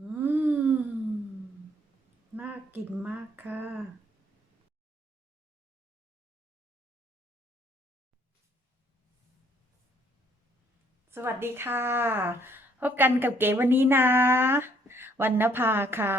อืม น่ากินมากค่ะ สวัสดีค่ะ พบกันกับเก๋วันนี้นะ วันนภาค่ะ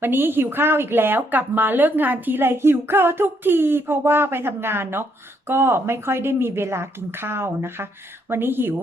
วันนี้หิวข้าวอีกแล้วกลับมาเลิกงานทีไรหิวข้าวทุกที เพราะว่าไปทำงานเนาะก็ไม่ค่อยได้มีเวลากินข้าวนะคะ วันนี้หิว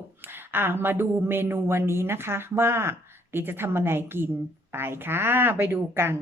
อะมาดูเมนูวันนี้นะคะ ว่า ก๋จะทำอะไรกินไปค่ะ ไปดูกัน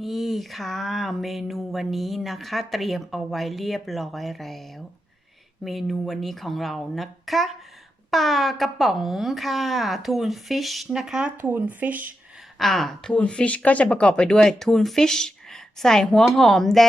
นี่ค่ะ เมนูวันนี้นะคะ เตรียมเอาไว้เรียบร้อยแล้ว เมนูวันนี้ของเรานะคะปลากระป๋องค่ะทูนฟิชนะคะทูนฟิชอ่าทูนฟิชก็จะประกอบไปด้วยทูนฟิชใส่หัวหอมแด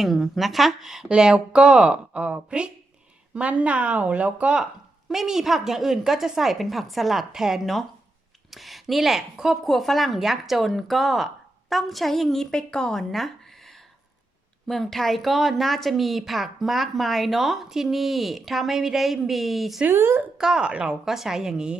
งนะคะ แล้วก็พริกมะนาวแล้วก็ ไม่มีผักอย่างอื่นก็จะใส่เป็นผักสลัดแทนเนาะนี่แหละ ครอบครัวฝรั่งยากจนก็ต้องใช้อย่างนี้ไปก่อนนะ เมืองไทยก็น่าจะมีผักมากมายเนาะที่นี่ถ้าไม่ได้มีซื้อก็เราก็ใช้อย่างนี้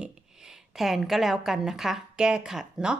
แทนก็แล้วกันนะคะ แก้ขัดเนาะ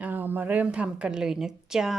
เอามาเริ่มทำกันเลยนะจ๊ะ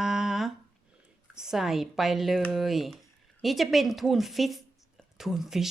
ใส่ไปเลย นี่จะเป็นทูนฟิชทูนฟิช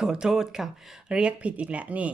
ขอโทษค่ะ เรียกผิดอีกแล้วนี่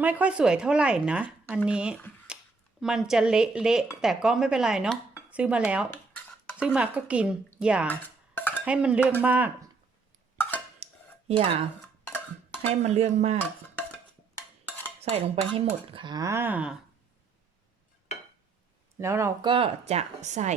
ไม่ค่อยสวยเท่าไหร่นะ อันนี้มันจะเละเละแต่ก็ไม่เป็นไรเนาะซื้อมาแล้ว ซื้อมาก็กิน อย่า ให้มันเรื่องมาก อย่า ให้มันเรื่องมาก ใส่ลงไปให้หมดค่ะ แล้วเราก็จะใส่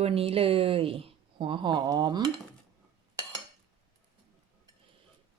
ตัวนี้เลย หัวหอม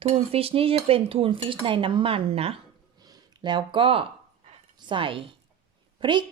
ทูนฟิชนี่จะเป็นทูนฟิชในน้ำมันนะ แล้วก็ใส่พริก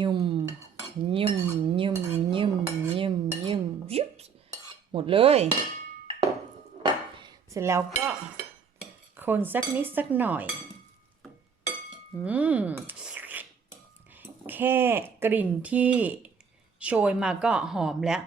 ยุ่มยุ่มยุ่มยุ่มยุ่มยุ่มยุบหมดเลย เสร็จแล้วก็คนสักนิดสักหน่อย อืม แค่กลิ่นที่ โชยมาก็หอมแล้ว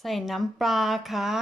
ใส่น้ำปลาค่ะ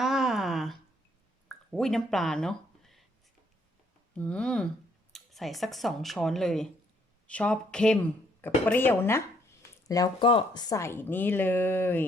อุ้ยน้ำปลาเนาะอืมใส่สักสองช้อนเลย ชอบเค็มกับเปรี้ยวนะ แล้วก็ใส่นี่เลย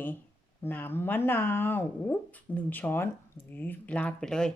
น้ำมะนาวอุ๊บหนึ่งช้อนอุ๊ยราดไปเลย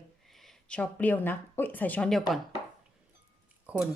ชอบเปรี้ยวนะ อุ้ยใส่ช้อนเดียวก่อน คน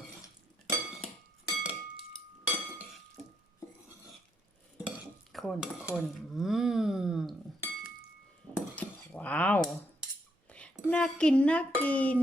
คนคนอืมว้าว น่ากิน น่ากิน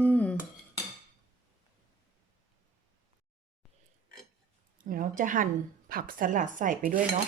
เดี๋ยวจะหั่นผักสลัดใส่ไปด้วยเนาะ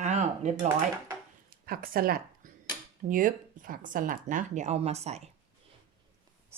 อ้าว เรียบร้อย ผักสลัด ยึบผักสลัดนะ เดี๋ยวเอามาใส่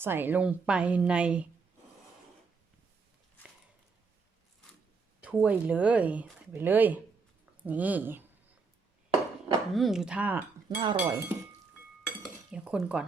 ใส่ลงไปใน ถ้วยเลยใส่ไปเลย นี่อืมดูท่าน่าอร่อย เดี๋ยวคนก่อน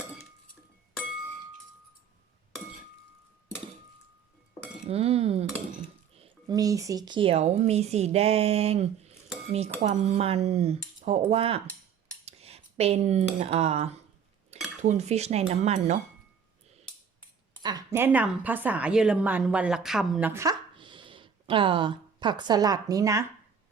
อืม มีสีเขียว มีสีแดง มีความมัน เพราะว่าเป็นอ่าทูนฟิชในน้ำมันเนาะอะ แนะนำภาษาเยอรมันวันละคำนะคะ เอ่อ ผักสลัดนี้นะ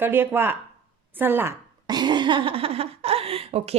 ก็เรียกว่าสลัด โอเค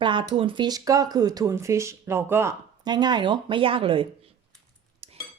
ปลาทูนฟิชก็คือทูนฟิชเราก็ง่ายๆเนาะไม่ยากเลย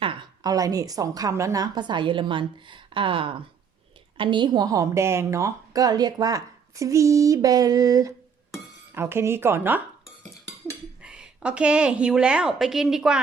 อะ เอาอะไรนี่สองคำแล้วนะ ภาษาเยอรมัน อ่า อันนี้หัวหอมแดงเนาะก็เรียกว่า z w i e b e l เอาแค่นี้ก่อนเนาะโอเค หิวแล้วไปกินดีกว่า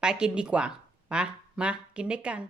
ไปกินดีกว่าไปมา กินด้วยกัน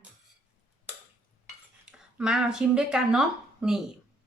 มาชิมด้วยกันเนาะนี่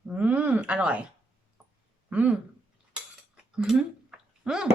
อืม อร่อย อืม อืมอืม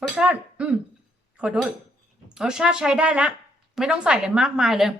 รสชาติ อืม ขอโทษรสชาติใช้ได้แล้ว ไม่ต้องใส่กันมากมายเลย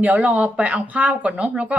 เดี๋ยวรอไปเอาข้าวก่อนเนาะแล้วก็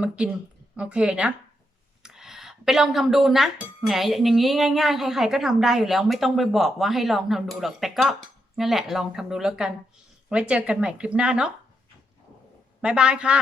มากิน โอเคนะ ไปลองทำดูนะไงอย่างนี้ง่าย ๆ ใคร ๆ ก็ทำได้อยู่แล้ว ไม่ต้องไปบอกว่าให้ลองทำดูหรอก แต่ก็นั่นแหละ ลองทำดูแล้วกัน ไว้เจอกันใหม่คลิปหน้าเนาะ บ๊ายบายค่ะ